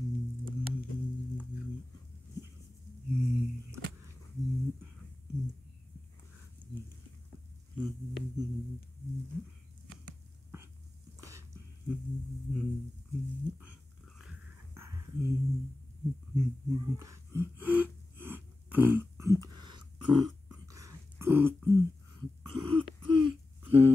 Mm-hmm.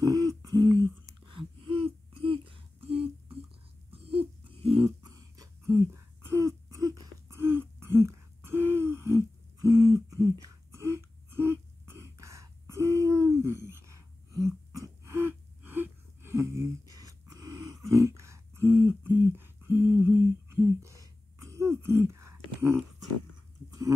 Mm-hmm.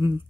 Mm-hmm.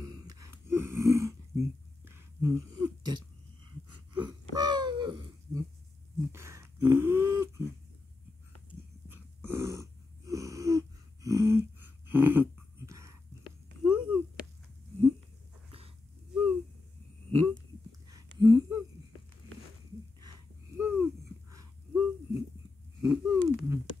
Mm-hmm.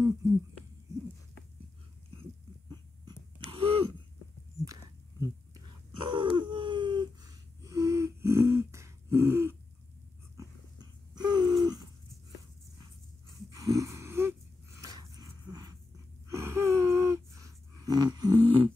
Mm-hmm. Mm-hmm.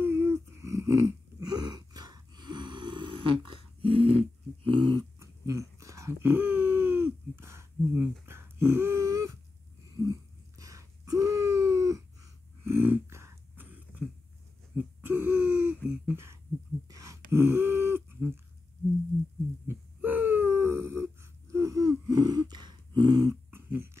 Mm-hmm.